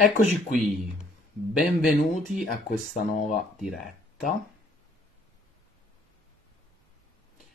Eccoci qui, benvenuti a questa nuova diretta.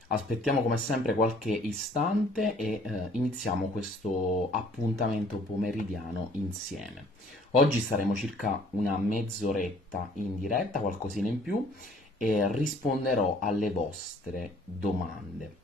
Aspettiamo come sempre qualche istante e eh, iniziamo questo appuntamento pomeridiano insieme. Oggi saremo circa una mezz'oretta in diretta, qualcosina in più, e risponderò alle vostre domande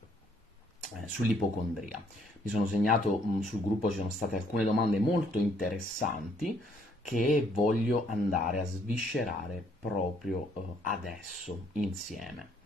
eh, sull'ipocondria mi sono segnato mh, mm, sul gruppo, ci sono state alcune domande molto interessanti che voglio andare a sviscerare proprio uh, adesso insieme.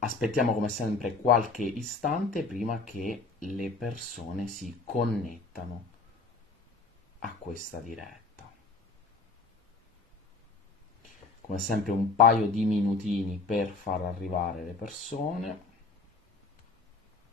Aspettiamo come sempre qualche istante prima che le persone si connettano a questa diretta. Come sempre un paio di minutini per far arrivare le persone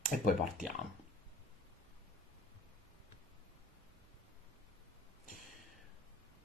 e poi partiamo.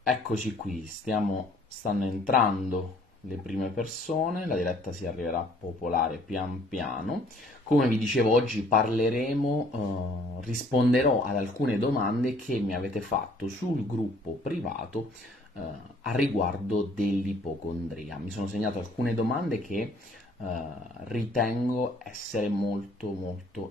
Eccoci qui, stiamo, stanno entrando le prime persone, la diretta si arriverà a popolare pian piano. Come vi dicevo oggi parleremo, eh, risponderò ad alcune domande che mi avete fatto sul gruppo privato eh, a riguardo dell'ipocondria. Mi sono segnato alcune domande che eh, ritengo essere molto molto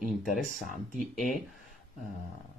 interessanti e eh,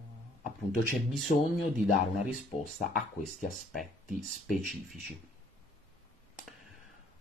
appunto c'è bisogno di dare una risposta a questi aspetti specifici.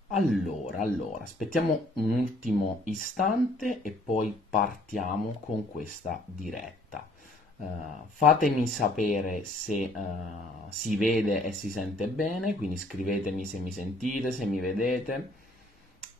Allora, allora, aspettiamo un ultimo istante e poi partiamo con questa diretta. Uh, fatemi sapere se uh, si vede e si sente bene, quindi scrivetemi se mi sentite, se mi vedete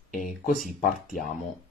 e così partiamo,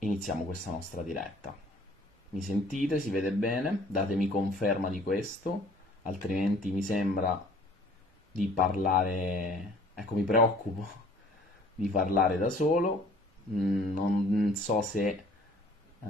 iniziamo questa nostra diretta. Mi sentite? Si vede bene? Datemi conferma di questo, altrimenti mi sembra di parlare... Ecco, mi preoccupo di parlare da solo. Mm, non so se uh,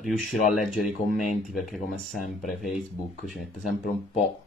riuscirò a leggere i commenti perché come sempre Facebook ci mette sempre un po'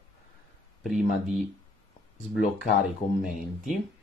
prima di sbloccare i commenti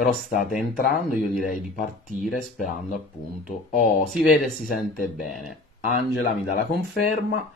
però state entrando, io direi di partire sperando appunto. Oh, si vede e si sente bene. Angela mi dà la conferma.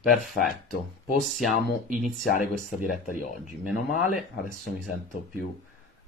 Perfetto, possiamo iniziare questa diretta di oggi. Meno male, adesso mi sento più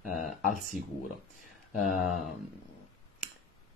eh, al sicuro. Uh,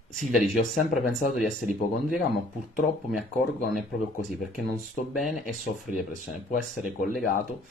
Silvia dice: Ho sempre pensato di essere ipocondriaca, ma purtroppo mi accorgo non è proprio così perché non sto bene e soffro di depressione. Può essere collegato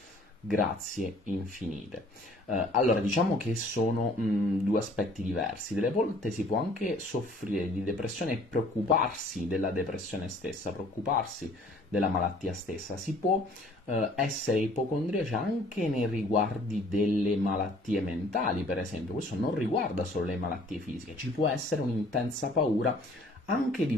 grazie infinite. Uh, allora, diciamo che sono mh, due aspetti diversi. Delle volte si può anche soffrire di depressione e preoccuparsi della depressione stessa, preoccuparsi della malattia stessa. Si può uh, essere ipocondriaci anche nei riguardi delle malattie mentali, per esempio. Questo non riguarda solo le malattie fisiche, ci può essere un'intensa paura anche di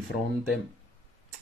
fronte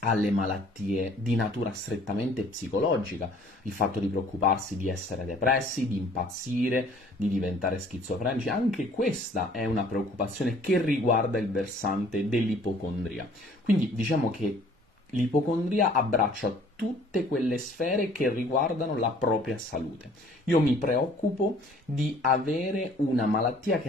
alle malattie di natura strettamente psicologica, il fatto di preoccuparsi di essere depressi, di impazzire, di diventare schizofrenici, anche questa è una preoccupazione che riguarda il versante dell'ipocondria. Quindi diciamo che l'ipocondria abbraccia tutte quelle sfere che riguardano la propria salute. Io mi preoccupo di avere una malattia che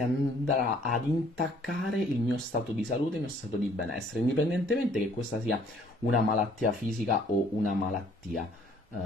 andrà ad intaccare il mio stato di salute, il mio stato di benessere, indipendentemente che questa sia una malattia fisica o una malattia uh,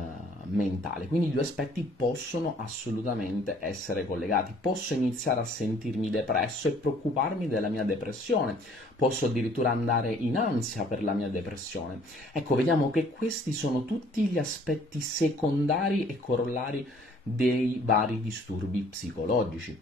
mentale. Quindi i due aspetti possono assolutamente essere collegati. Posso iniziare a sentirmi depresso e preoccuparmi della mia depressione, posso addirittura andare in ansia per la mia depressione. Ecco, vediamo che questi sono tutti gli aspetti secondari e corollari dei vari disturbi psicologici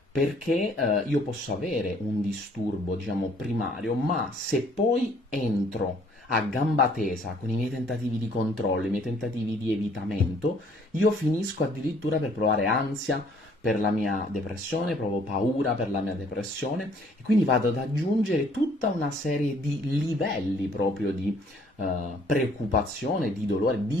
perché eh, io posso avere un disturbo, diciamo, primario, ma se poi entro a gamba tesa con i miei tentativi di controllo, i miei tentativi di evitamento, io finisco addirittura per provare ansia per la mia depressione, provo paura per la mia depressione e quindi vado ad aggiungere tutta una serie di livelli proprio di uh, preoccupazione, di dolore, di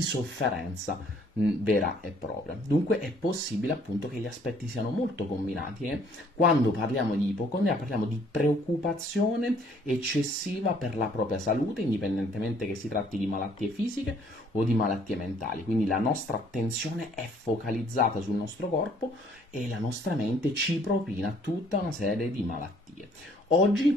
sofferenza vera e propria. Dunque è possibile appunto che gli aspetti siano molto combinati e quando parliamo di ipocondria parliamo di preoccupazione eccessiva per la propria salute, indipendentemente che si tratti di malattie fisiche o di malattie mentali. Quindi la nostra attenzione è focalizzata sul nostro corpo e la nostra mente ci propina tutta una serie di malattie. Oggi in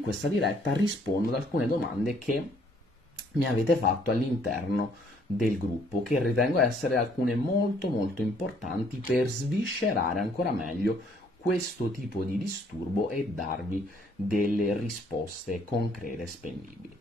questa diretta rispondo ad alcune domande che mi avete fatto all'interno del gruppo che ritengo essere alcune molto molto importanti per sviscerare ancora meglio questo tipo di disturbo e darvi delle risposte concrete e spendibili.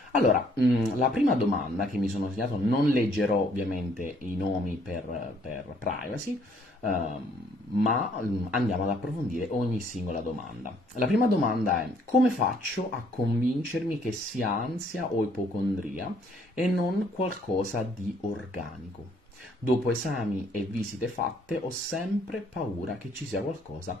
Allora, mh, la prima domanda che mi sono segnato, non leggerò ovviamente i nomi per, per privacy, ma mh, andiamo ad approfondire ogni singola domanda. La prima domanda è come faccio a convincermi che sia ansia o ipocondria e non qualcosa di organico? Dopo esami e visite fatte ho sempre paura che ci sia qualcosa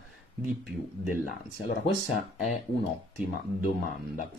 di più dell'ansia. Allora, questa è un'ottima domanda.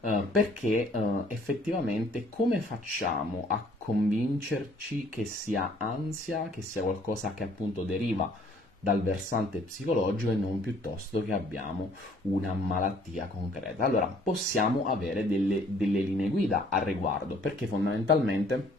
Uh, perché uh, effettivamente come facciamo a convincerci che sia ansia, che sia qualcosa che appunto deriva dal versante psicologico e non piuttosto che abbiamo una malattia concreta. Allora, possiamo avere delle, delle linee guida al riguardo, perché fondamentalmente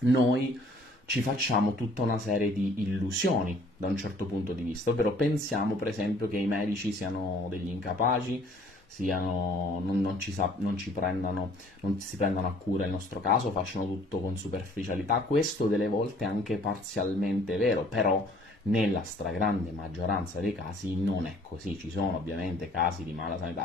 noi ci facciamo tutta una serie di illusioni da un certo punto di vista, ovvero pensiamo per esempio che i medici siano degli incapaci, siano, non, non, ci sa, non, ci prendano, non si prendano a cura il nostro caso, facciano tutto con superficialità. Questo delle volte è anche parzialmente vero, però nella stragrande maggioranza dei casi non è così. Ci sono ovviamente casi di mala sanità,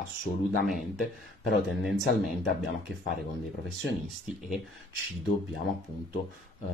assolutamente, però tendenzialmente abbiamo a che fare con dei professionisti e ci dobbiamo appunto uh,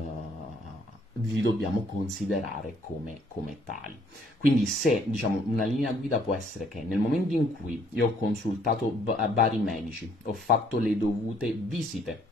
li dobbiamo considerare come, come tali. Quindi se diciamo, una linea guida può essere che nel momento in cui io ho consultato vari medici, ho fatto le dovute visite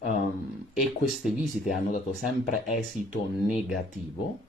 um, e queste visite hanno dato sempre esito negativo,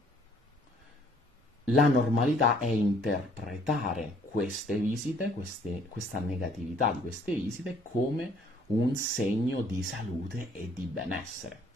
la normalità è interpretare queste visite, queste, questa negatività di queste visite come un segno di salute e di benessere.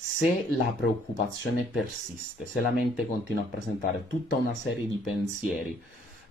Se la preoccupazione persiste, se la mente continua a presentare tutta una serie di pensieri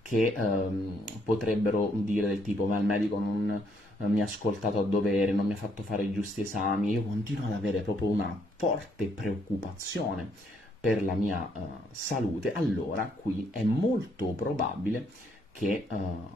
che ehm, potrebbero dire del tipo ma il medico non eh, mi ha ascoltato a dovere, non mi ha fatto fare i giusti esami, io continuo ad avere proprio una forte preoccupazione per la mia uh, salute, allora qui è molto probabile che uh,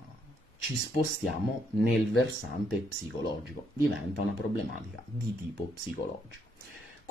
ci spostiamo nel versante psicologico, diventa una problematica di tipo psicologico.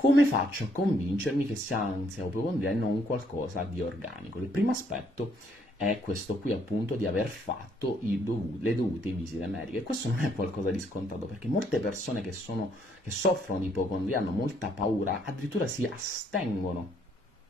Come faccio a convincermi che sia ansia o ipocondria e non qualcosa di organico? Il primo aspetto è questo qui appunto di aver fatto dovu- le dovute visite mediche. E questo non è qualcosa di scontato perché molte persone che, sono, che soffrono di ipocondria hanno molta paura, addirittura si astengono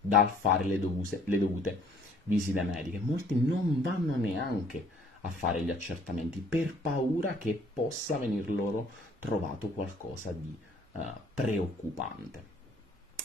dal fare le dovute, le dovute visite mediche. Molti non vanno neanche a fare gli accertamenti per paura che possa venir loro trovato qualcosa di uh, preoccupante.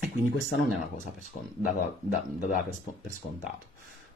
E quindi questa non è una cosa scont- da, da, da, da dare per scontato.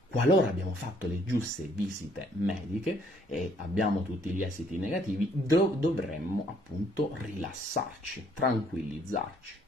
Qualora abbiamo fatto le giuste visite mediche e abbiamo tutti gli esiti negativi, dov- dovremmo appunto rilassarci, tranquillizzarci.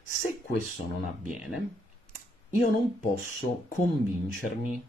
Se questo non avviene, io non posso convincermi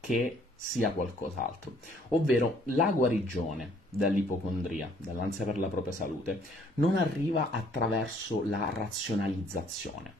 che sia qualcos'altro, ovvero la guarigione dall'ipocondria, dall'ansia per la propria salute, non arriva attraverso la razionalizzazione,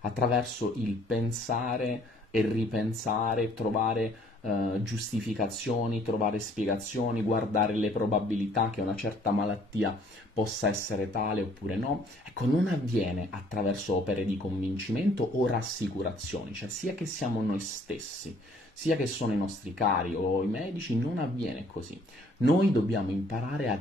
attraverso il pensare e ripensare, trovare uh, giustificazioni, trovare spiegazioni, guardare le probabilità che una certa malattia possa essere tale oppure no. Ecco, non avviene attraverso opere di convincimento o rassicurazioni, cioè sia che siamo noi stessi, sia che sono i nostri cari o i medici, non avviene così. Noi dobbiamo imparare a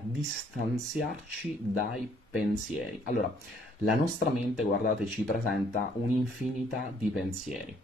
distanziarci dai pensieri. Allora, la nostra mente, guardate, ci presenta un'infinità di pensieri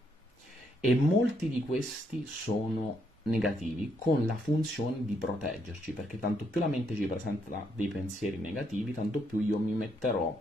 e molti di questi sono negativi con la funzione di proteggerci, perché tanto più la mente ci presenta dei pensieri negativi, tanto più io mi metterò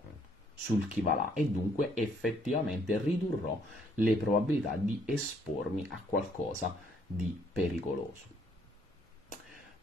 sul chi va là e dunque effettivamente ridurrò le probabilità di espormi a qualcosa di pericoloso.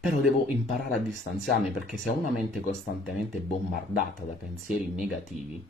Però devo imparare a distanziarmi perché se ho una mente costantemente bombardata da pensieri negativi,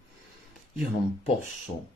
io non posso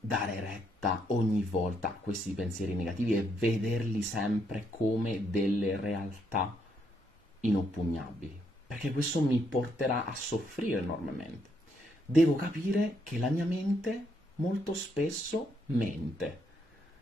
dare retta ogni volta a questi pensieri negativi e vederli sempre come delle realtà inoppugnabili, perché questo mi porterà a soffrire enormemente. Devo capire che la mia mente molto spesso mente.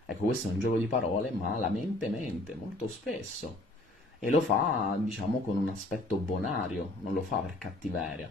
Ecco, questo è un gioco di parole, ma la mente mente molto spesso e lo fa, diciamo, con un aspetto bonario, non lo fa per cattiveria.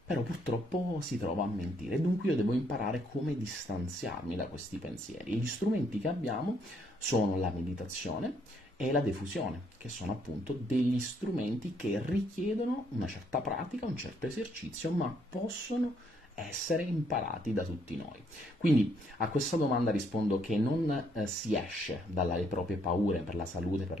però purtroppo si trova a mentire. Dunque io devo imparare come distanziarmi da questi pensieri. E gli strumenti che abbiamo sono la meditazione e la diffusione, che sono appunto degli strumenti che richiedono una certa pratica, un certo esercizio, ma possono essere imparati da tutti noi. Quindi a questa domanda rispondo che non eh, si esce dalle proprie paure per la salute, per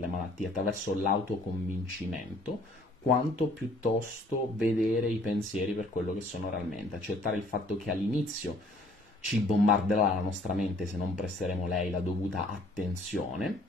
le malattie, attraverso l'autoconvincimento, quanto piuttosto vedere i pensieri per quello che sono realmente, accettare il fatto che all'inizio ci bombarderà la nostra mente se non presteremo lei la dovuta attenzione,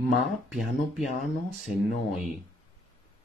ma piano piano se noi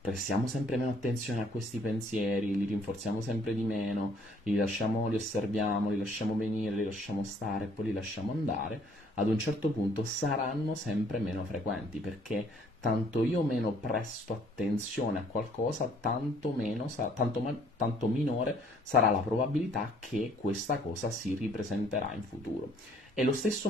prestiamo sempre meno attenzione a questi pensieri, li rinforziamo sempre di meno, li lasciamo, li osserviamo, li lasciamo venire, li lasciamo stare e poi li lasciamo andare, ad un certo punto saranno sempre meno frequenti perché tanto io meno presto attenzione a qualcosa, tanto, meno, tanto, tanto minore sarà la probabilità che questa cosa si ripresenterà in futuro. È lo stesso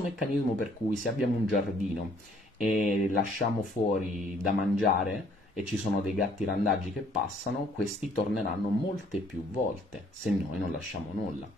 meccanismo per cui se abbiamo un giardino e lasciamo fuori da mangiare e ci sono dei gatti randaggi che passano, questi torneranno molte più volte se noi non lasciamo nulla.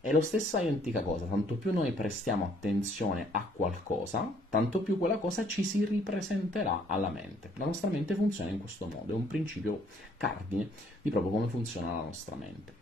È la stessa identica cosa, tanto più noi prestiamo attenzione a qualcosa, tanto più quella cosa ci si ripresenterà alla mente. La nostra mente funziona in questo modo, è un principio cardine di proprio come funziona la nostra mente.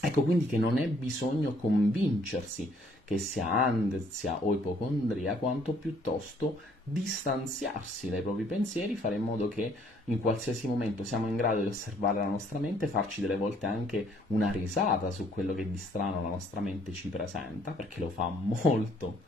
Ecco quindi che non è bisogno convincersi che sia ansia o ipocondria, quanto piuttosto distanziarsi dai propri pensieri, fare in modo che in qualsiasi momento siamo in grado di osservare la nostra mente, farci delle volte anche una risata su quello che di strano la nostra mente ci presenta, perché lo fa molto,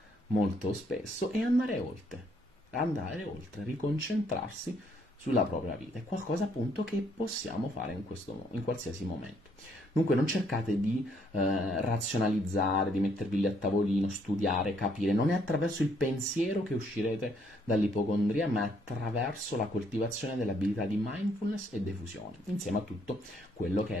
molto spesso, e andare oltre, andare oltre, riconcentrarsi sulla propria vita. È qualcosa appunto che possiamo fare in, questo, in qualsiasi momento. Dunque non cercate di eh, razionalizzare, di mettervi lì a tavolino, studiare, capire. Non è attraverso il pensiero che uscirete dall'ipocondria, ma attraverso la coltivazione dell'abilità di mindfulness e diffusione, insieme a tutto quello che è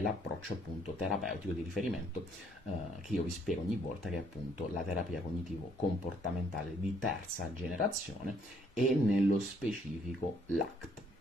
l'approccio appunto terapeutico di riferimento eh, che io vi spiego ogni volta, che è appunto la terapia cognitivo-comportamentale di terza generazione e nello specifico l'ACT.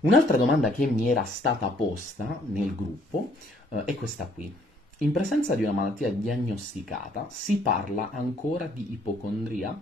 Un'altra domanda che mi era stata posta nel gruppo eh, è questa qui. In presenza di una malattia diagnosticata si parla ancora di ipocondria?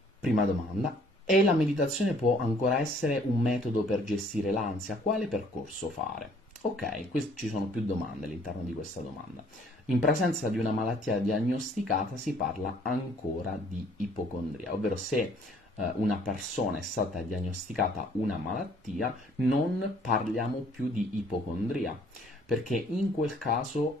Prima domanda. E la meditazione può ancora essere un metodo per gestire l'ansia? Quale percorso fare? Ok, qui ci sono più domande all'interno di questa domanda. In presenza di una malattia diagnosticata si parla ancora di ipocondria, ovvero se eh, una persona è stata diagnosticata una malattia, non parliamo più di ipocondria, perché in quel caso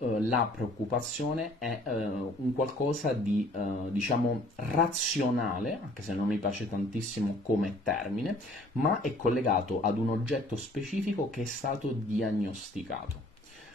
eh, la preoccupazione è eh, un qualcosa di, eh, diciamo, razionale, anche se non mi piace tantissimo come termine, ma è collegato ad un oggetto specifico che è stato diagnosticato.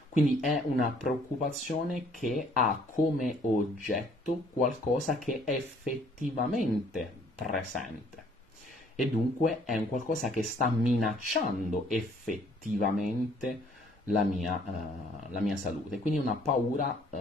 Quindi è una preoccupazione che ha come oggetto qualcosa che effettivamente presente. E dunque è un qualcosa che sta minacciando effettivamente la mia, uh, la mia salute, quindi una paura uh,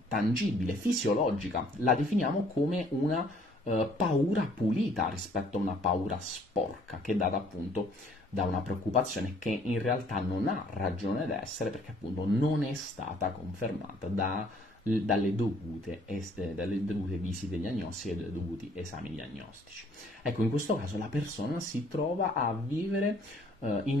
tangibile, fisiologica, la definiamo come una uh, paura pulita rispetto a una paura sporca che è data appunto da una preoccupazione che in realtà non ha ragione d'essere perché appunto non è stata confermata da dalle dovute, eh, dalle dovute visite diagnostiche e dai dovuti esami diagnostici. Ecco, in questo caso la persona si trova a vivere eh, in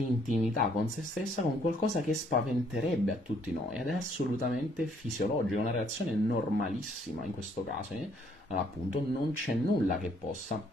intimità con se stessa con qualcosa che spaventerebbe a tutti noi ed è assolutamente fisiologico, una reazione normalissima in questo caso. Eh? Appunto, non c'è nulla che possa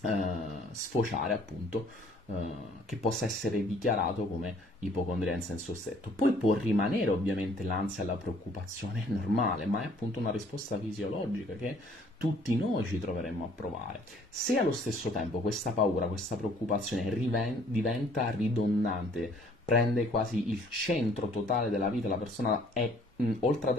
eh, sfociare appunto Uh, che possa essere dichiarato come ipocondria in senso stretto. Poi può rimanere ovviamente l'ansia e la preoccupazione, normale, ma è appunto una risposta fisiologica che tutti noi ci troveremmo a provare. Se allo stesso tempo questa paura, questa preoccupazione riven- diventa ridondante, prende quasi il centro totale della vita, la persona è mh, oltre ad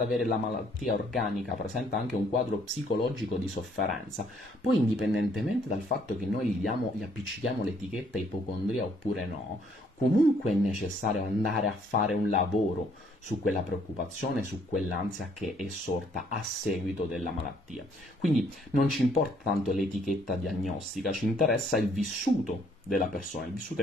avere la malattia organica, presenta anche un quadro psicologico di sofferenza. Poi, indipendentemente dal fatto che noi gli, diamo, gli appiccichiamo l'etichetta ipocondria oppure no, comunque è necessario andare a fare un lavoro su quella preoccupazione, su quell'ansia che è sorta a seguito della malattia. Quindi non ci importa tanto l'etichetta diagnostica, ci interessa il vissuto della persona, il vissuto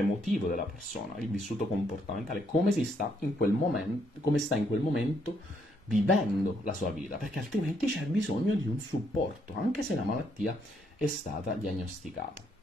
emotivo della persona, il vissuto comportamentale, come si sta in quel momento, come sta in quel momento vivendo la sua vita, perché altrimenti c'è bisogno di un supporto, anche se la malattia è stata diagnosticata.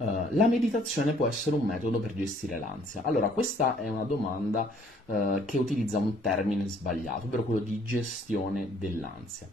Uh, la meditazione può essere un metodo per gestire l'ansia. Allora, questa è una domanda uh, che utilizza un termine sbagliato, ovvero quello di gestione dell'ansia.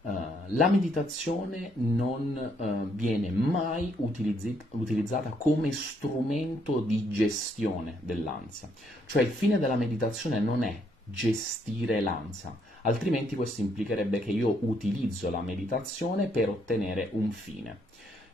Uh, la meditazione non viene mai utilizzi- utilizzata come strumento di gestione dell'ansia. Cioè il fine della meditazione non è gestire l'ansia, altrimenti questo implicherebbe che io utilizzo la meditazione per ottenere un fine.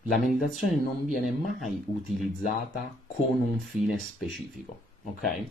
La meditazione non viene mai utilizzata con un fine specifico, ok?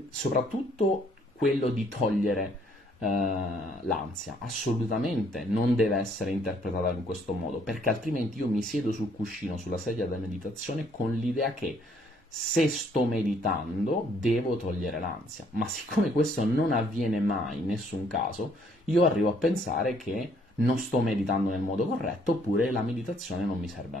Soprattutto quello di togliere uh, l'ansia, assolutamente non deve essere interpretata in questo modo, perché altrimenti io mi siedo sul cuscino, sulla sedia della meditazione con l'idea che se sto meditando devo togliere l'ansia, ma siccome questo non avviene mai in nessun caso, io arrivo a pensare che non sto meditando nel modo corretto oppure la meditazione non mi serve a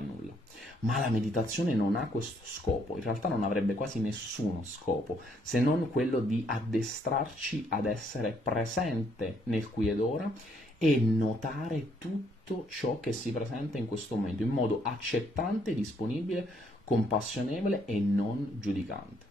nulla. Ma la meditazione non ha questo scopo, in realtà non avrebbe quasi nessuno scopo se non quello di addestrarci ad essere presente nel qui ed ora e notare tutto ciò che si presenta in questo momento in modo accettante, disponibile compassionevole e non giudicante.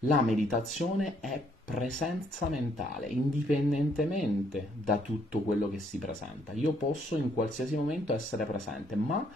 La meditazione è presenza mentale, indipendentemente da tutto quello che si presenta. Io posso in qualsiasi momento essere presente, ma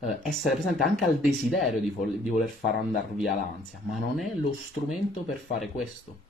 eh, essere presente anche al desiderio di, vo- di voler far andare via l'ansia, ma non è lo strumento per fare questo.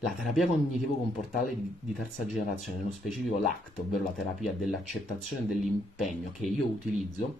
La terapia cognitivo-comportale di, di terza generazione, nello specifico l'ACT, ovvero la terapia dell'accettazione dell'impegno che io utilizzo,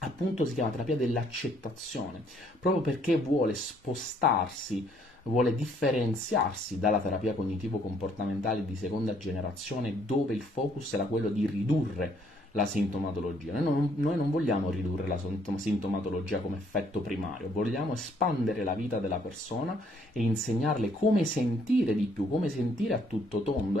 appunto si chiama terapia dell'accettazione, proprio perché vuole spostarsi, vuole differenziarsi dalla terapia cognitivo-comportamentale di seconda generazione dove il focus era quello di ridurre la sintomatologia. Noi non, noi non, vogliamo ridurre la sintomatologia come effetto primario, vogliamo espandere la vita della persona e insegnarle come sentire di più, come sentire a tutto tondo,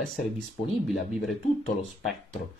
essere disponibile a vivere tutto lo spettro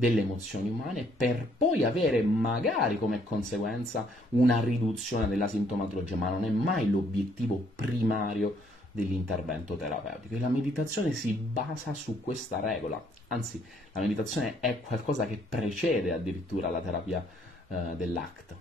delle emozioni umane per poi avere magari come conseguenza una riduzione della sintomatologia, ma non è mai l'obiettivo primario dell'intervento terapeutico. E la meditazione si basa su questa regola, anzi la meditazione è qualcosa che precede addirittura la terapia eh, dell'ACT.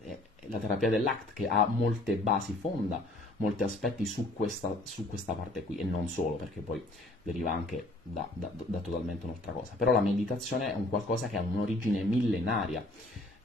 È la terapia dell'ACT che ha molte basi fonda, molti aspetti su questa, su questa parte qui e non solo, perché poi deriva anche da, da, da totalmente un'altra cosa. Però la meditazione è un qualcosa che ha un'origine millenaria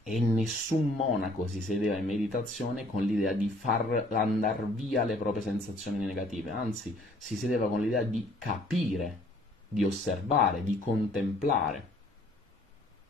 e nessun monaco si sedeva in meditazione con l'idea di far andare via le proprie sensazioni negative, anzi si sedeva con l'idea di capire, di osservare, di contemplare.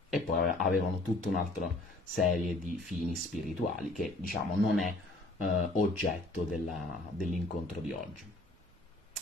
E poi avevano tutta un'altra serie di fini spirituali che diciamo non è eh, oggetto della, dell'incontro di oggi.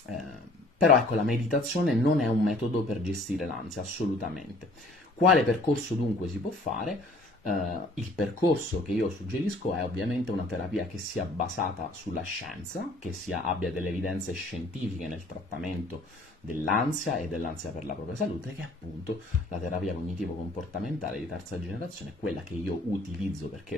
Eh, però ecco, la meditazione non è un metodo per gestire l'ansia, assolutamente. Quale percorso dunque si può fare? Uh, il percorso che io suggerisco è ovviamente una terapia che sia basata sulla scienza, che sia, abbia delle evidenze scientifiche nel trattamento dell'ansia e dell'ansia per la propria salute, che è appunto la terapia cognitivo-comportamentale di terza generazione, quella che io utilizzo perché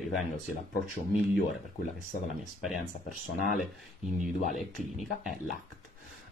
ritengo sia l'approccio migliore per quella che è stata la mia esperienza personale, individuale e clinica, è l'ACT.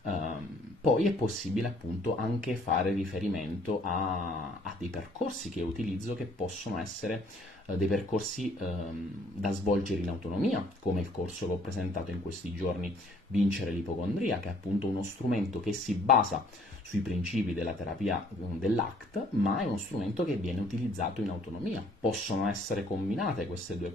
Um, poi è possibile appunto anche fare riferimento a, a, dei percorsi che utilizzo che possono essere uh, dei percorsi um, da svolgere in autonomia, come il corso che ho presentato in questi giorni, Vincere l'ipocondria, che è appunto uno strumento che si basa sui principi della terapia um, dell'ACT, ma è uno strumento che viene utilizzato in autonomia. Possono essere combinate queste due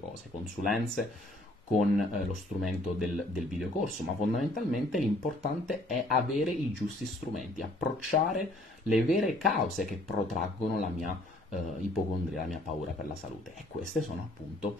cose, consulenze con eh, lo strumento del, del videocorso, ma fondamentalmente l'importante è avere i giusti strumenti, approcciare le vere cause che protraggono la mia eh, ipocondria, la mia paura per la salute. E queste sono appunto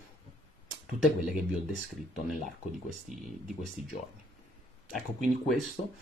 tutte quelle che vi ho descritto nell'arco di questi, di questi giorni. Ecco, quindi questo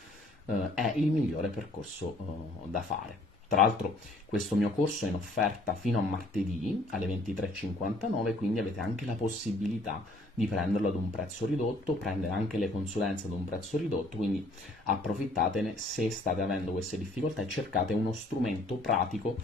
eh, è il migliore percorso eh, da fare. Tra l'altro questo mio corso è in offerta fino a martedì alle 23.59, quindi avete anche la possibilità di prenderlo ad un prezzo ridotto, prendere anche le consulenze ad un prezzo ridotto, quindi approfittatene se state avendo queste difficoltà e cercate uno strumento pratico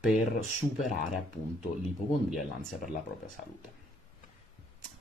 per superare appunto l'ipocondria e l'ansia per la propria salute.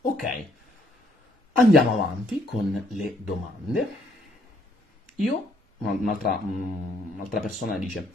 Ok, andiamo avanti con le domande. Io, un'altra, un'altra persona dice,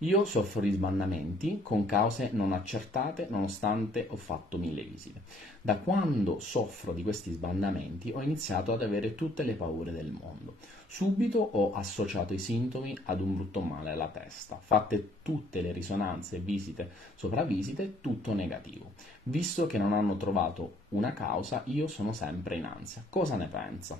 io soffro di sbandamenti con cause non accertate nonostante ho fatto mille visite. Da quando soffro di questi sbandamenti ho iniziato ad avere tutte le paure del mondo. Subito ho associato i sintomi ad un brutto male alla testa. Fatte tutte le risonanze, visite, sopravvisite, tutto negativo. Visto che non hanno trovato una causa, io sono sempre in ansia. Cosa ne pensa?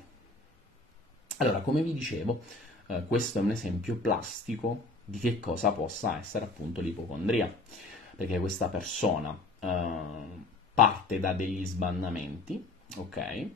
Allora, come vi dicevo, eh, questo è un esempio plastico di che cosa possa essere appunto l'ipocondria, perché questa persona eh, parte da degli sbandamenti, ok?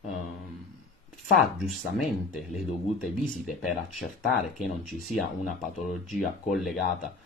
Um, fa giustamente le dovute visite per accertare che non ci sia una patologia collegata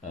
uh,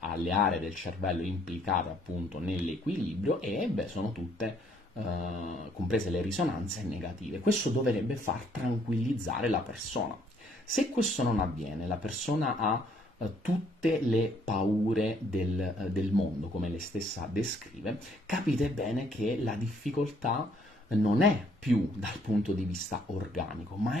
alle aree del cervello implicate appunto nell'equilibrio e beh, sono tutte uh, comprese le risonanze negative. Questo dovrebbe far tranquillizzare la persona. Se questo non avviene, la persona ha uh, tutte le paure del, uh, del, mondo, come lei stessa descrive, capite bene che la difficoltà non è più dal punto di vista organico, ma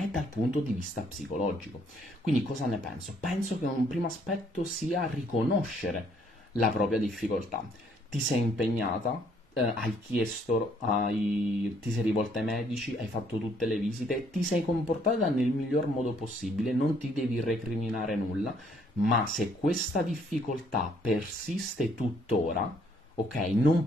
è dal punto di vista psicologico. Quindi cosa ne penso? Penso che un primo aspetto sia riconoscere la propria difficoltà. Ti sei impegnata eh, hai chiesto, hai, ti sei rivolta ai medici, hai fatto tutte le visite, ti sei comportata nel miglior modo possibile, non ti devi recriminare nulla, ma se questa difficoltà persiste tuttora, ok, non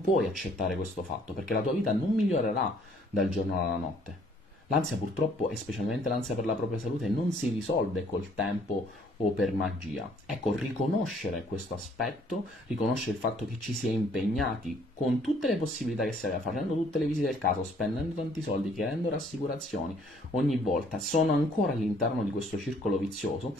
puoi accettare questo fatto perché la tua vita non migliorerà dal giorno alla notte. L'ansia purtroppo, e specialmente l'ansia per la propria salute, non si risolve col tempo o per magia. Ecco, riconoscere questo aspetto, riconoscere il fatto che ci si è impegnati con tutte le possibilità che si aveva, facendo tutte le visite del caso, spendendo tanti soldi, chiedendo rassicurazioni ogni volta, sono ancora all'interno di questo circolo vizioso,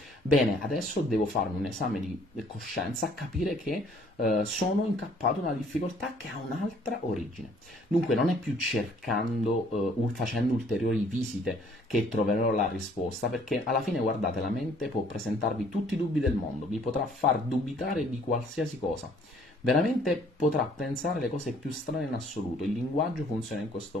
bene, adesso devo farmi un esame di coscienza, capire che eh, sono incappato in una difficoltà che ha un'altra origine. Dunque non è più cercando, uh, facendo ulteriori visite che troverò la risposta, perché alla fine guardate, la mente può presentarvi tutti i dubbi del mondo, vi potrà far dubitare di qualsiasi cosa. Veramente potrà pensare le cose più strane in assoluto, il linguaggio funziona in questo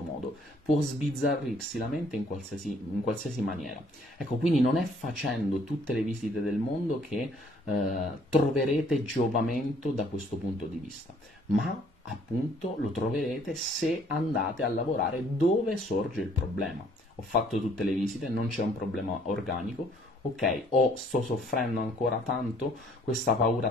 modo, può sbizzarrirsi la mente in qualsiasi, in qualsiasi maniera. Ecco, quindi non è facendo tutte le visite del mondo che eh, troverete giovamento da questo punto di vista, ma appunto lo troverete se andate a lavorare dove sorge il problema. Ho fatto tutte le visite, non c'è un problema organico, ok, o sto soffrendo ancora tanto, questa paura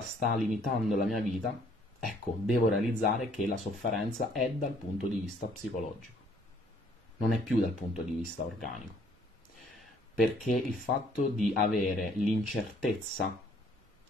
sta limitando la mia vita, ecco, devo realizzare che la sofferenza è dal punto di vista psicologico, non è più dal punto di vista organico. Perché il fatto di avere l'incertezza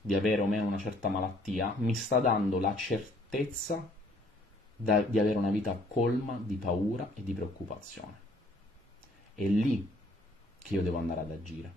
di avere o meno una certa malattia mi sta dando la certezza da, di avere una vita colma di paura e di preoccupazione. È lì che io devo andare ad agire.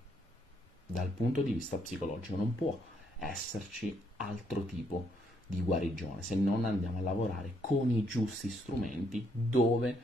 Dal punto di vista psicologico non può esserci altro tipo di guarigione se non andiamo a lavorare con i giusti strumenti dove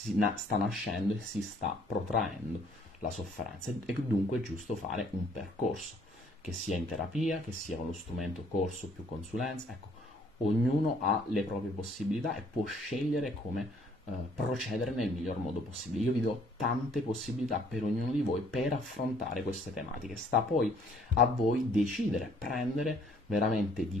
na- sta nascendo e si sta protraendo la sofferenza e dunque è giusto fare un percorso che sia in terapia, che sia lo strumento corso più consulenza, ecco, ognuno ha le proprie possibilità e può scegliere come eh, procedere nel miglior modo possibile. Io vi do tante possibilità per ognuno di voi per affrontare queste tematiche. Sta poi a voi decidere, prendere veramente di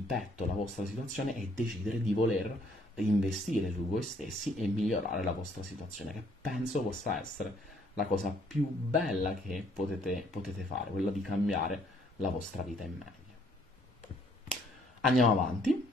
petto la vostra situazione e decidere di voler investire su voi stessi e migliorare la vostra situazione, che penso possa essere la cosa più bella che potete, potete fare, quella di cambiare la vostra vita in meglio. Andiamo avanti.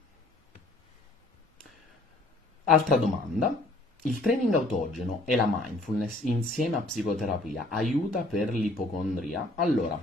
Altra domanda. Il training autogeno e la mindfulness insieme a psicoterapia aiuta per l'ipocondria? Allora,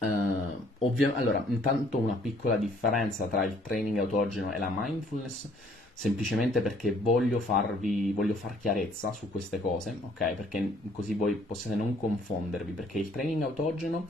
eh, ovvia- allora, intanto una piccola differenza tra il training autogeno e la mindfulness, semplicemente perché voglio farvi, voglio far chiarezza su queste cose, ok? Perché così voi possiate non confondervi, perché il training autogeno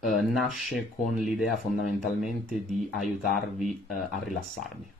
eh, nasce con l'idea fondamentalmente di aiutarvi eh, a rilassarvi.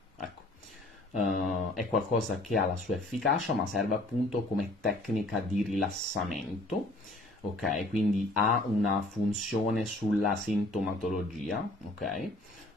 Uh, è qualcosa che ha la sua efficacia, ma serve appunto come tecnica di rilassamento, ok? Quindi ha una funzione sulla sintomatologia, ok?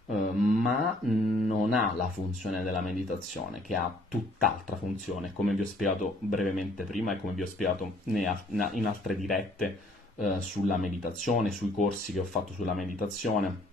Uh, ma non ha la funzione della meditazione, che ha tutt'altra funzione, come vi ho spiegato brevemente prima e come vi ho spiegato in altre dirette uh, sulla meditazione, sui corsi che ho fatto sulla meditazione.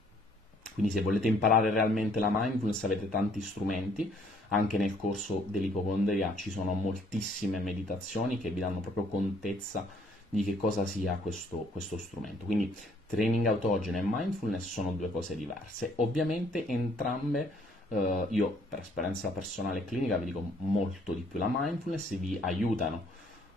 Quindi se volete imparare realmente la mindfulness avete tanti strumenti, anche nel corso dell'ipocondria ci sono moltissime meditazioni che vi danno proprio contezza di che cosa sia questo, questo strumento. Quindi training autogeno e mindfulness sono due cose diverse. Ovviamente entrambe, eh, io per esperienza personale e clinica vi dico molto di più la mindfulness, vi aiutano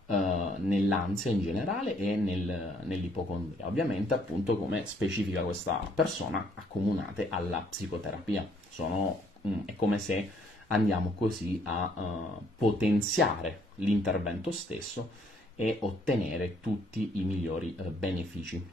eh, nell'ansia in generale e nel, nell'ipocondria. Ovviamente appunto come specifica questa persona accomunate alla psicoterapia. Sono, um, è come se andiamo così a uh, potenziare l'intervento stesso e ottenere tutti i migliori uh, benefici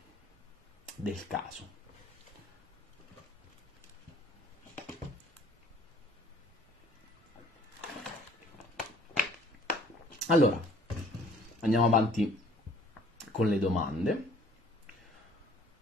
del caso. Allora, andiamo avanti con le domande.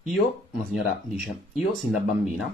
Io, una signora dice, io sin da bambina,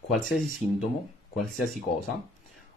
qualsiasi sintomo, qualsiasi cosa,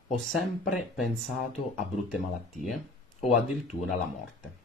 ho sempre pensato a brutte malattie o addirittura alla morte.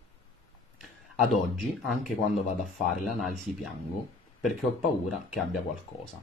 Ad oggi, anche quando vado a fare l'analisi, piango perché ho paura che abbia qualcosa.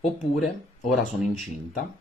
Oppure, ora sono incinta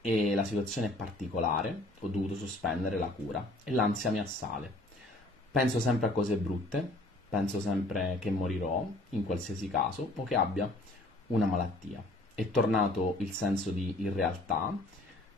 e la situazione è particolare, ho dovuto sospendere la cura e l'ansia mi assale. Penso sempre a cose brutte, penso sempre che morirò in qualsiasi caso o che abbia una malattia. È tornato il senso di irrealtà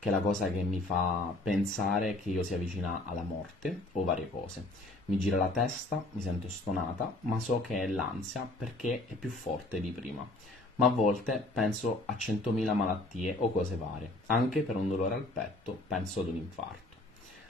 che è la cosa che mi fa pensare che io sia vicina alla morte o varie cose. Mi gira la testa, mi sento stonata, ma so che è l'ansia perché è più forte di prima. Ma a volte penso a 100.000 malattie o cose varie. Anche per un dolore al petto penso ad un infarto.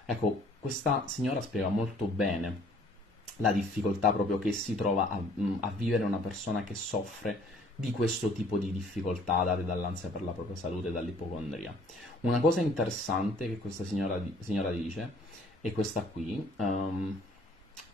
Ecco, questa signora spiega molto bene la difficoltà proprio che si trova a, a vivere una persona che soffre di questo tipo di difficoltà date dall'ansia per la propria salute e dall'ipocondria. Una cosa interessante che questa signora, signora dice è questa qui, um,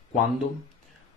quando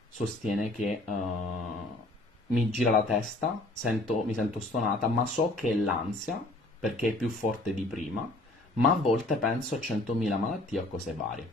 sostiene che uh, mi gira la testa, sento, mi sento stonata, ma so che è l'ansia perché è più forte di prima, ma a volte penso a 100.000 malattie o cose varie.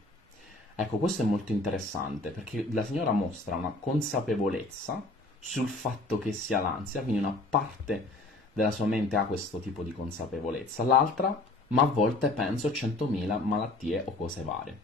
Ecco, questo è molto interessante perché la signora mostra una consapevolezza sul fatto che sia l'ansia, quindi una parte della sua mente ha questo tipo di consapevolezza, l'altra, ma a volte penso a 100.000 malattie o cose varie.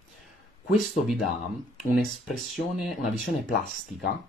Questo vi dà un'espressione, una visione plastica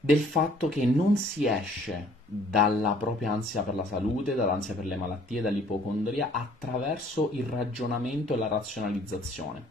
del fatto che non si esce dalla propria ansia per la salute, dall'ansia per le malattie, dall'ipocondria attraverso il ragionamento e la razionalizzazione.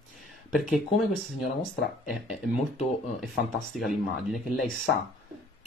Perché come questa signora mostra è, è molto è fantastica l'immagine, che lei sa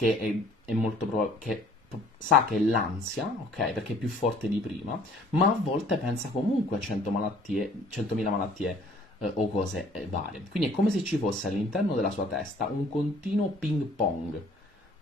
che è, è molto probabile sa che è l'ansia, ok, perché è più forte di prima, ma a volte pensa comunque a 100 malattie, 100.000 malattie eh, o cose eh, varie. Quindi è come se ci fosse all'interno della sua testa un continuo ping pong,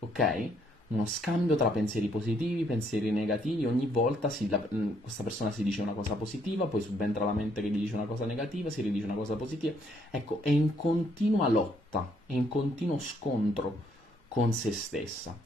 ok? Uno scambio tra pensieri positivi, pensieri negativi, ogni volta si, la, mm, questa persona si dice una cosa positiva, poi subentra la mente che gli dice una cosa negativa, si ridice una cosa positiva. Ecco, è in continua lotta, è in continuo scontro con se stessa.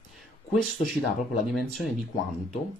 Questo ci dà proprio la dimensione di quanto,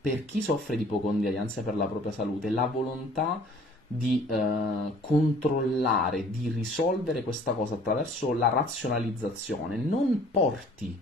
per chi soffre di ipocondria, di ansia per la propria salute, la volontà di eh, controllare, di risolvere questa cosa attraverso la razionalizzazione non porti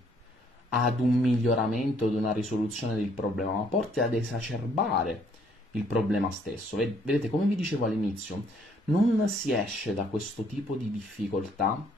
ad un miglioramento, ad una risoluzione del problema, ma porti ad esacerbare il problema stesso. Vedete, come vi dicevo all'inizio, non si esce da questo tipo di difficoltà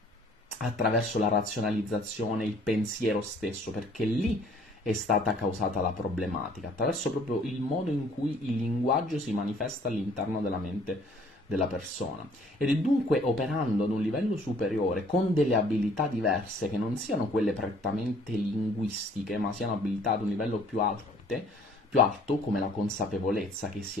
attraverso la razionalizzazione, il pensiero stesso, perché lì è stata causata la problematica, attraverso proprio il modo in cui il linguaggio si manifesta all'interno della mente della persona. Ed è dunque operando ad un livello superiore, con delle abilità diverse, che non siano quelle prettamente linguistiche, ma siano abilità ad un livello più, alte, più alto, come la consapevolezza che si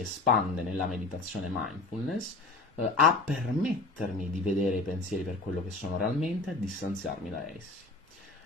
espande nella meditazione mindfulness, eh, a permettermi di vedere i pensieri per quello che sono realmente e distanziarmi da essi.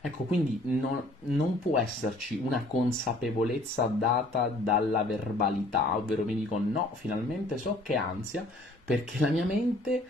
Ecco, quindi non, non, può esserci una consapevolezza data dalla verbalità, ovvero mi dico no, finalmente so che ansia, perché la mia mente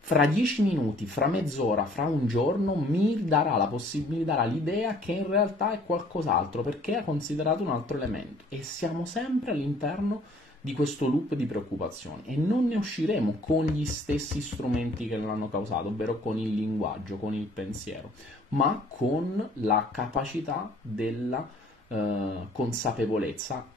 fra dieci minuti, fra mezz'ora, fra un giorno mi darà la possibilità, l'idea che in realtà è qualcos'altro, perché ha considerato un altro elemento. E siamo sempre all'interno di questo loop di preoccupazioni e non ne usciremo con gli stessi strumenti che l'hanno causato, ovvero con il linguaggio, con il pensiero, ma con la capacità della eh, consapevolezza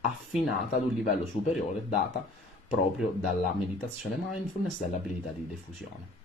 affinata ad un livello superiore data proprio dalla meditazione mindfulness e dall'abilità di diffusione.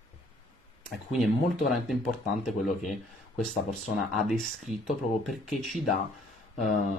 Ecco, quindi è molto veramente importante quello che questa persona ha descritto proprio perché ci dà eh,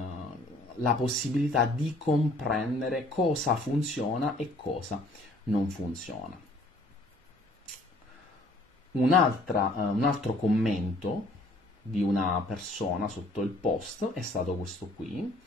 la possibilità di comprendere cosa funziona e cosa non funziona. Uh, un altro commento di una persona sotto il post è stato questo qui.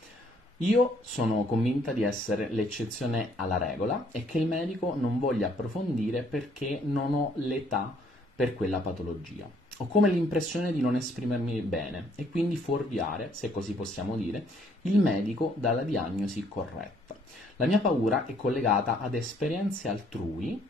Io sono convinta di essere l'eccezione alla regola e che il medico non voglia approfondire perché non ho l'età per quella patologia. Ho come l'impressione di non esprimermi bene e quindi fuorviare, se così possiamo dire, il medico dalla diagnosi corretta. La mia paura è collegata ad esperienze altrui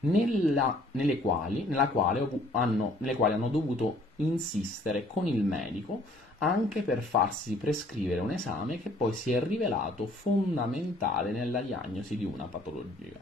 nella, nelle, quali, nella quale hanno, nelle quali hanno dovuto insistere con il medico anche per farsi prescrivere un esame che poi si è rivelato fondamentale nella diagnosi di una patologia.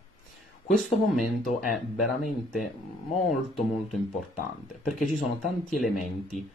Questo commento è veramente molto molto importante perché ci sono tanti elementi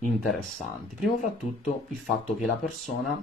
interessanti. Primo fra tutto il fatto che la persona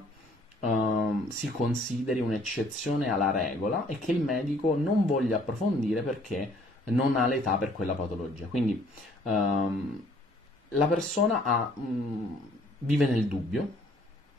uh, si consideri un'eccezione alla regola e che il medico non voglia approfondire perché non ha l'età per quella patologia. Quindi uh, la persona ha, um, vive nel dubbio,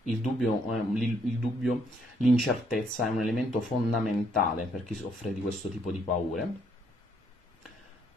il dubbio, il, il dubbio, l'incertezza è un elemento fondamentale per chi soffre di questo tipo di paure.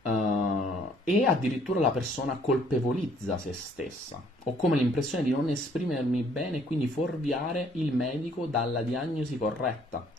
Uh, e addirittura la persona colpevolizza se stessa. Ho come l'impressione di non esprimermi bene e quindi fuorviare il medico dalla diagnosi corretta.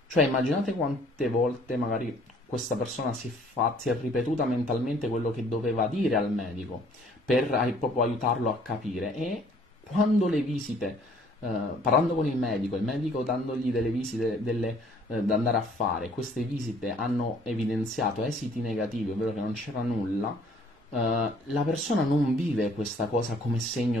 Cioè, immaginate quante volte magari questa persona si, fa, si è ripetuta mentalmente quello che doveva dire al medico per proprio aiutarlo a capire e quando le visite, eh, parlando con il medico, il medico dandogli delle visite delle, eh, da andare a fare, queste visite hanno evidenziato esiti negativi, ovvero che non c'era nulla, eh, la persona non vive questa cosa come segno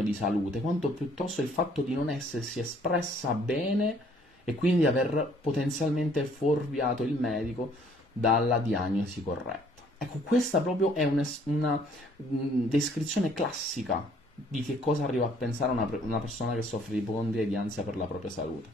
di salute, quanto piuttosto il fatto di non essersi espressa bene e quindi aver potenzialmente fuorviato il medico dalla diagnosi corretta. Ecco, questa proprio è una, una, una descrizione classica di che cosa arriva a pensare una, una persona che soffre di ipocondria e di ansia per la propria salute.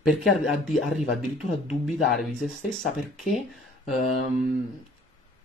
Perché addi- arriva addirittura a dubitare di se stessa perché um,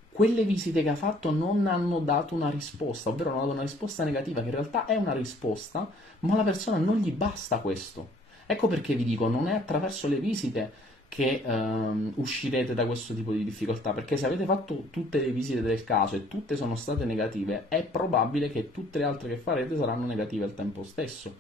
quelle visite che ha fatto non hanno dato una risposta, ovvero hanno dato una risposta negativa, che in realtà è una risposta, ma alla persona non gli basta questo. Ecco perché vi dico, non è attraverso le visite che um, uscirete da questo tipo di difficoltà, perché se avete fatto tutte le visite del caso e tutte sono state negative, è probabile che tutte le altre che farete saranno negative al tempo stesso,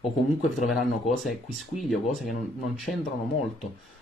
o comunque troveranno cose quisquiglio, cose che non, non c'entrano molto.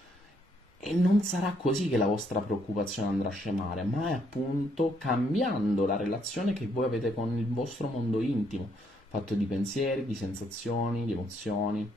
E non sarà così che la vostra preoccupazione andrà a scemare, ma è appunto cambiando la relazione che voi avete con il vostro mondo intimo, fatto di pensieri, di sensazioni, di emozioni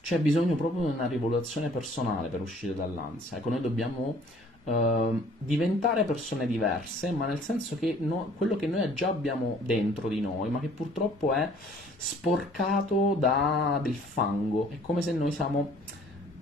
c'è bisogno proprio di una rivoluzione personale per uscire dall'ansia. Ecco, noi dobbiamo uh, diventare persone diverse, ma nel senso che no, quello che noi già abbiamo dentro di noi, ma che purtroppo è sporcato da del fango, è come se noi siamo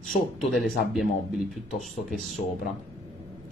sotto delle sabbie mobili piuttosto che sopra.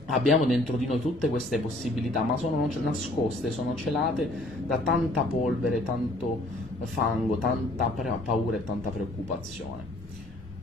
Abbiamo dentro di noi tutte queste possibilità, ma sono nascoste, sono celate da tanta polvere, tanto fango, tanta paura e tanta preoccupazione.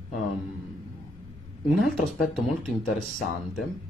Um, un altro aspetto molto interessante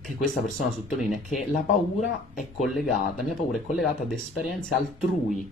che questa persona sottolinea è che la paura è collegata, la mia paura è collegata ad esperienze altrui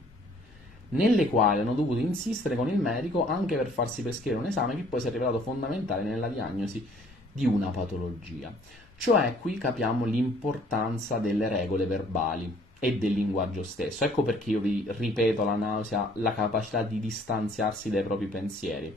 nelle quali hanno dovuto insistere con il medico anche per farsi prescrivere un esame che poi si è rivelato fondamentale nella diagnosi di una patologia. Cioè qui capiamo l'importanza delle regole verbali e del linguaggio stesso. Ecco perché io vi ripeto la nausea, la capacità di distanziarsi dai propri pensieri.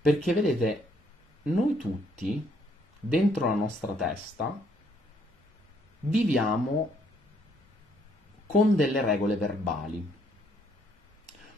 Perché vedete, noi tutti, dentro la nostra testa, viviamo con delle regole verbali.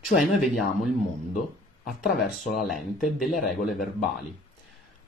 Cioè noi vediamo il mondo attraverso la lente delle regole verbali.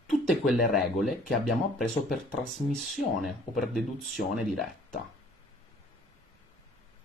Tutte quelle regole che abbiamo appreso per trasmissione o per deduzione diretta.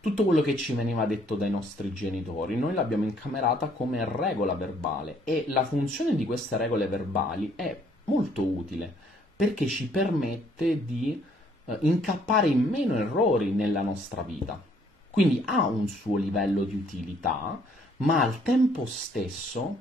Tutto quello che ci veniva detto dai nostri genitori, noi l'abbiamo incamerata come regola verbale e la funzione di queste regole verbali è molto utile perché ci permette di eh, incappare in meno errori nella nostra vita. Quindi ha un suo livello di utilità, ma al tempo stesso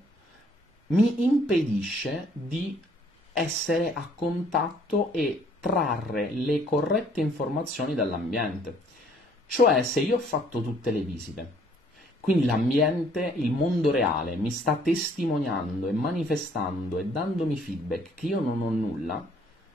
mi impedisce di essere a contatto e trarre le corrette informazioni dall'ambiente. Cioè, se io ho fatto tutte le visite, quindi l'ambiente, il mondo reale mi sta testimoniando e manifestando e dandomi feedback che io non ho nulla,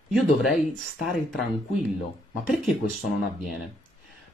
io dovrei stare tranquillo. Ma perché questo non avviene?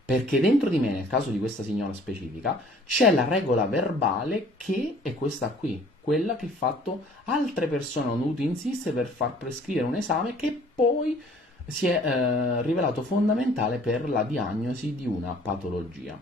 Perché dentro di me, nel caso di questa signora specifica, c'è la regola verbale che è questa qui, quella che fatto altre persone hanno dovuto insistere per far prescrivere un esame che poi si è eh, rivelato fondamentale per la diagnosi di una patologia.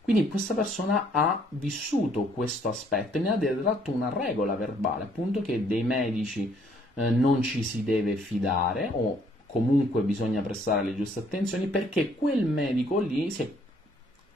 Quindi questa persona ha vissuto questo aspetto e ne ha detto una regola verbale, appunto che dei medici eh, non ci si deve fidare o comunque bisogna prestare le giuste attenzioni perché quel medico lì, è,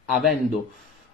avendo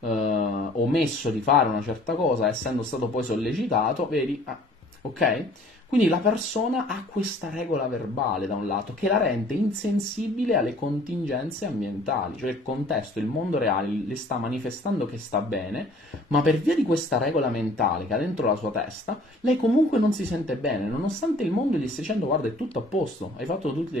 eh, omesso di fare una certa cosa, essendo stato poi sollecitato, vedi, ah, ok? Quindi la persona ha questa regola verbale da un lato che la rende insensibile alle contingenze ambientali, cioè il contesto, il mondo reale le sta manifestando che sta bene, ma per via di questa regola mentale che ha dentro la sua testa, lei comunque non si sente bene, nonostante il mondo gli stia dicendo guarda è tutto a posto, hai fatto tutti gli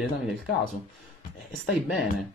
esami del caso e stai bene.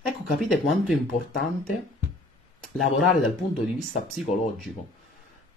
Ecco, capite quanto è importante lavorare dal punto di vista psicologico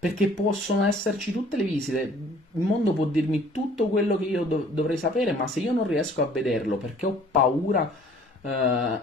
perché possono esserci tutte le visite, il mondo può dirmi tutto quello che io dov- dovrei sapere, ma se io non riesco a vederlo perché ho paura uh,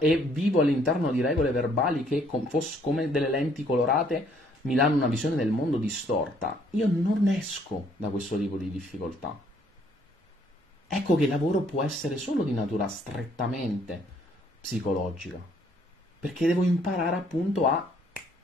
e vivo all'interno di regole verbali che com- fosse come delle lenti colorate mi danno una visione del mondo distorta, io non esco da questo tipo di difficoltà. Ecco che il lavoro può essere solo di natura strettamente psicologica, perché devo imparare appunto a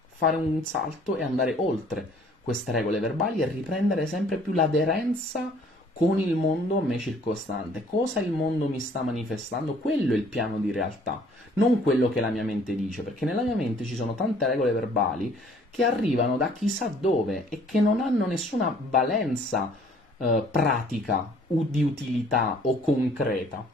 fare un salto e andare oltre queste regole verbali e riprendere sempre più l'aderenza con il mondo a me circostante. Cosa il mondo mi sta manifestando? Quello è il piano di realtà, non quello che la mia mente dice, perché nella mia mente ci sono tante regole verbali che arrivano da chissà dove e che non hanno nessuna valenza eh, pratica o di utilità o concreta.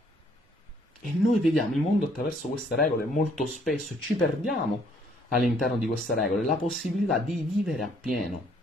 E noi vediamo il mondo attraverso queste regole molto spesso ci perdiamo all'interno di queste regole la possibilità di vivere appieno.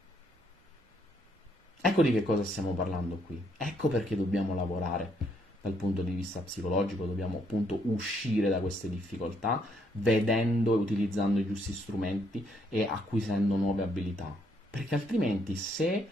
Ecco di che cosa stiamo parlando qui. Ecco perché dobbiamo lavorare dal punto di vista psicologico, dobbiamo appunto uscire da queste difficoltà vedendo e utilizzando i giusti strumenti e acquisendo nuove abilità. Perché altrimenti se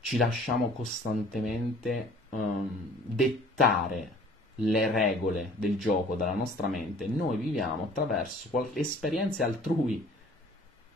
ci lasciamo costantemente um, dettare le regole del gioco dalla nostra mente, noi viviamo attraverso esperienze altrui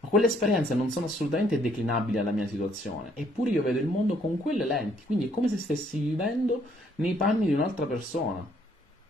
ma quelle esperienze non sono assolutamente declinabili alla mia situazione, eppure io vedo il mondo con quelle lenti, quindi è come se stessi vivendo nei panni di un'altra persona.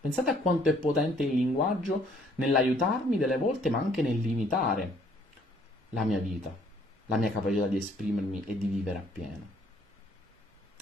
Pensate a quanto è potente il linguaggio nell'aiutarmi delle volte, ma anche nel limitare la mia vita, la mia capacità di esprimermi e di vivere appieno.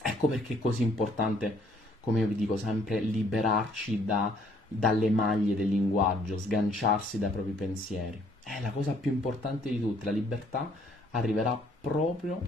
Ecco perché è così importante, come io vi dico sempre, liberarci da, dalle maglie del linguaggio, sganciarsi dai propri pensieri è la cosa più importante di tutte, la libertà arriverà proprio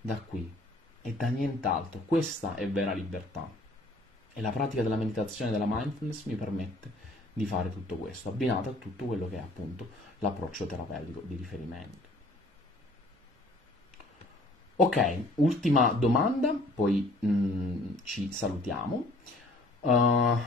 da qui e da nient'altro. Questa è vera libertà. E la pratica della meditazione e della mindfulness mi permette di fare tutto questo, abbinato a tutto quello che è appunto l'approccio terapeutico di riferimento. Ok, ultima domanda, poi mh, mm, ci salutiamo. Uh,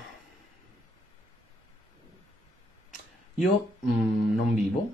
Io mm, non vivo,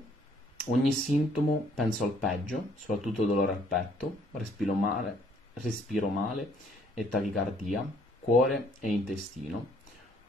ogni sintomo penso al peggio, soprattutto dolore al petto, respiro male, respiro male e tachicardia, cuore e intestino.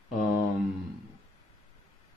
Um,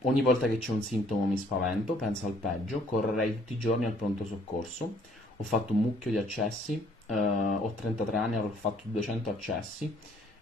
ogni volta che c'è un sintomo mi spavento, penso al peggio, correrei tutti i giorni al pronto soccorso. Ho fatto un mucchio di accessi, uh, ho 33 anni, avrò fatto 200 accessi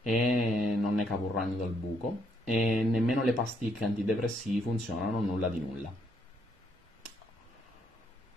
e non ne cavo un ragno dal buco e nemmeno le pasticche antidepressivi funzionano nulla di nulla.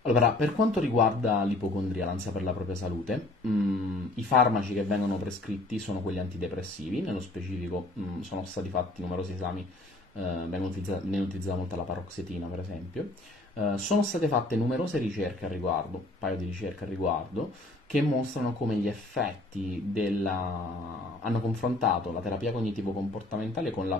Allora, per quanto riguarda l'ipocondria, l'ansia per la propria salute, mh, mm, i farmaci che vengono prescritti sono quelli antidepressivi, nello specifico mh, mm, sono stati fatti numerosi esami, eh, viene utilizzata, utilizzata molto la paroxetina per esempio, eh, sono state fatte numerose ricerche al riguardo, un paio di ricerche al riguardo, che mostrano come gli effetti della... hanno confrontato la terapia cognitivo-comportamentale con la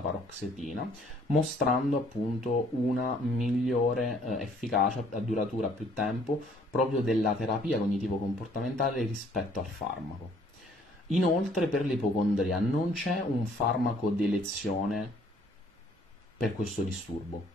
paroxetina, mostrando appunto una migliore eh, efficacia a duratura più tempo proprio della terapia cognitivo-comportamentale rispetto al farmaco. Inoltre per l'ipocondria non c'è un farmaco d'elezione per questo disturbo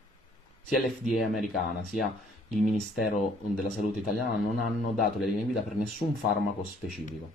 sia l'FDA americana sia il Ministero della Salute italiana non hanno dato le linee guida per nessun farmaco specifico,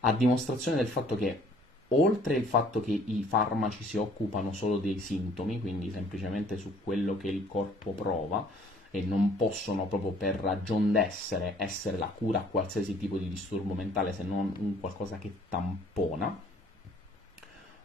a dimostrazione del fatto che oltre il fatto che i farmaci si occupano solo dei sintomi, quindi semplicemente su quello che il corpo prova, e non possono proprio per ragion d'essere essere la cura a qualsiasi tipo di disturbo mentale se non un qualcosa che tampona.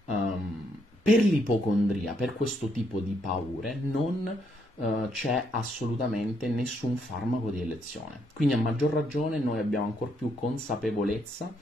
Um, per l'ipocondria, per questo tipo di paure, non uh, c'è assolutamente nessun farmaco di elezione. Quindi a maggior ragione noi abbiamo ancora più consapevolezza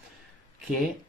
che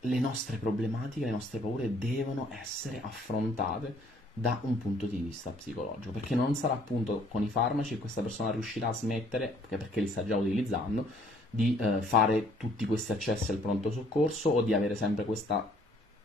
le nostre problematiche, le nostre paure devono essere affrontate da un punto di vista psicologico, perché non sarà appunto con i farmaci che questa persona riuscirà a smettere, perché li sta già utilizzando, di eh, fare tutti questi accessi al pronto soccorso o di avere sempre questa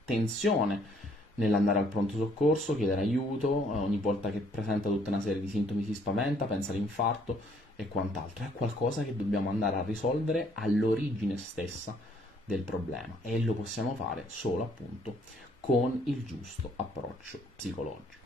tensione nell'andare al pronto soccorso, chiedere aiuto, eh, ogni volta che presenta tutta una serie di sintomi si spaventa, pensa all'infarto e quant'altro. È qualcosa che dobbiamo andare a risolvere all'origine stessa del problema e lo possiamo fare solo appunto con il giusto approccio psicologico.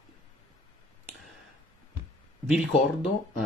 Vi ricordo eh,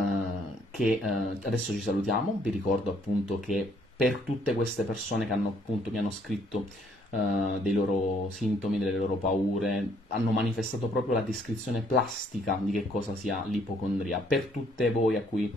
che eh, adesso ci salutiamo, vi ricordo appunto che per tutte queste persone che hanno appunto mi hanno scritto uh, dei loro sintomi, delle loro paure, hanno manifestato proprio la descrizione plastica di che cosa sia l'ipocondria. Per tutte voi a cui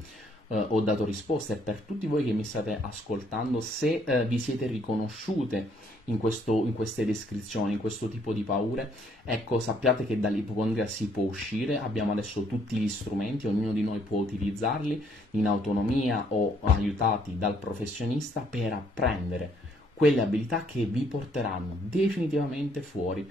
uh, ho dato risposte e per tutti voi che mi state ascoltando, se uh, vi siete riconosciute in, questo, in, queste descrizioni, in questo tipo di paure, ecco, sappiate che dall'ipocondria si può uscire, abbiamo adesso tutti gli strumenti, ognuno di noi può utilizzarli in autonomia o aiutati dal professionista per apprendere quelle abilità che vi porteranno definitivamente fuori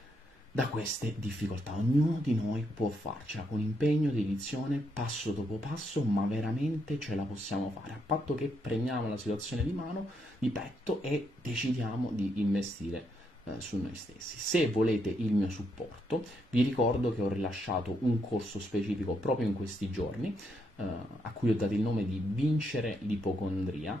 da queste difficoltà. Ognuno di noi può farcela con impegno, dedizione, passo dopo passo, ma veramente ce la possiamo fare, a patto che prendiamo la situazione di mano, di petto e decidiamo di investire eh, su noi stessi. Se volete il mio supporto, vi ricordo che ho rilasciato un corso specifico proprio in questi giorni, eh, a cui ho dato il nome di Vincere l'ipocondria,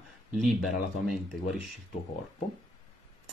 libera la tua mente, guarisci il tuo corpo,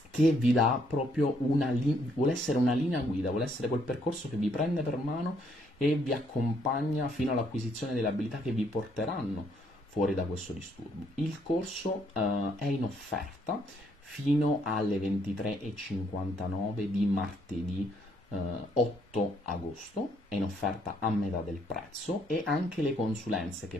che vi dà proprio una linea, vuole essere una linea guida, vuole essere quel percorso che vi prende per mano e vi accompagna fino all'acquisizione delle abilità che vi porteranno fuori da questo disturbo. Il corso uh, è in offerta fino alle 23.59 di martedì eh, 8 agosto, è in offerta a metà del prezzo e anche le consulenze che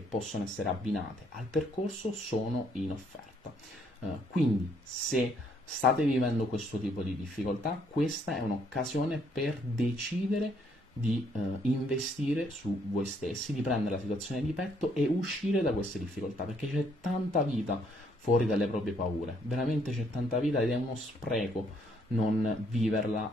possono essere abbinate al percorso sono in offerta. Uh, quindi se state vivendo questo tipo di difficoltà, questa è un'occasione per decidere di uh, investire su voi stessi, di prendere la situazione di petto e uscire da queste difficoltà, perché c'è tanta vita fuori dalle proprie paure, veramente c'è tanta vita ed è uno spreco non viverla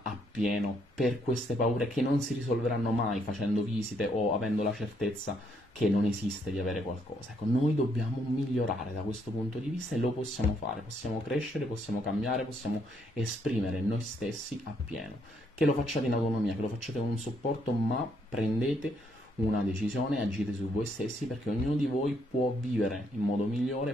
appieno per queste paure che non si risolveranno mai facendo visite o avendo la certezza che non esiste di avere qualcosa. Ecco, noi dobbiamo migliorare da questo punto di vista e lo possiamo fare, possiamo crescere, possiamo cambiare, possiamo esprimere noi stessi appieno. Che lo facciate in autonomia, che lo facciate con un supporto, ma prendete una decisione, agite su voi stessi perché ognuno di voi può vivere in modo migliore,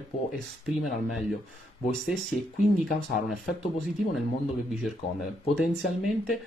può esprimere al meglio voi stessi e quindi causare un effetto positivo nel mondo che vi circonda, potenzialmente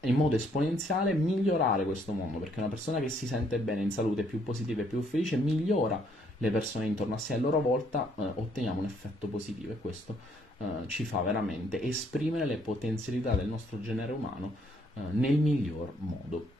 in modo esponenziale migliorare questo mondo, perché una persona che si sente bene, in salute, più positiva e più felice, migliora le persone intorno a sé, a loro volta eh, otteniamo un effetto positivo e questo eh, ci fa veramente esprimere le potenzialità del nostro genere umano eh, nel miglior modo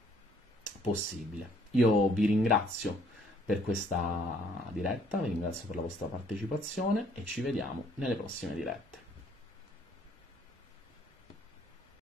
possibile. Io vi ringrazio per questa diretta, vi ringrazio per la vostra partecipazione e ci vediamo nelle prossime dirette.